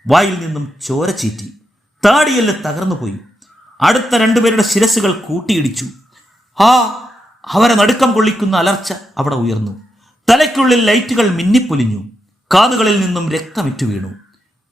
വായിൽ നിന്നും ചോര ചീറ്റി. താടിയല്ല് തകർന്നുപോയി അടുത്ത രണ്ടുപേരുടെ ശിരസുകൾ കൂട്ടിയിടിച്ചു. ആ അവരെ നടുക്കം കൊള്ളിക്കുന്ന അലർച്ച അവിടെ ഉയർന്നു. തലയ്ക്കുള്ളിൽ ലൈറ്റുകൾ മിന്നിപ്പൊലിഞ്ഞു. കാതുകളിൽ നിന്നും രക്തമിറ്റു വീണു.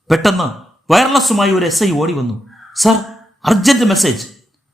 പെട്ടെന്ന് വയർലെസ്സുമായി ഒരു എസ് ഐ ഓടി വന്നു. Sir urgent message.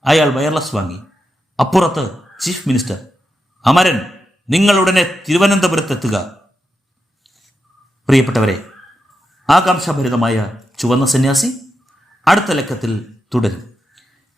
അയാൾ വയർലെസ് വാങ്ങി. അപ്പുറത്ത് ചീഫ് മിനിസ്റ്റർ. അമരൻ നിങ്ങൾ ഉടനെ തിരുവനന്തപുരത്തെത്തുക പ്രിയപ്പെട്ടവരെ ആകാംക്ഷാഭരിതമായ ചുവന്ന സന്യാസി അടുത്ത ലക്കത്തിൽ തുടരും.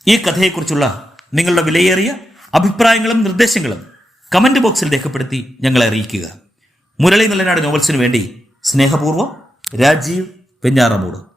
ഈ കഥയെക്കുറിച്ചുള്ള നിങ്ങളുടെ വിലയേറിയ അഭിപ്രായങ്ങളും നിർദ്ദേശങ്ങളും കമന്റ് ബോക്സിൽ രേഖപ്പെടുത്തി ഞങ്ങളെ അറിയിക്കുക. മുരളി നല്ലനാട് നോവൽസിനു വേണ്ടി സ്നേഹപൂർവം രാജീവ് വെഞ്ഞാറമൂട്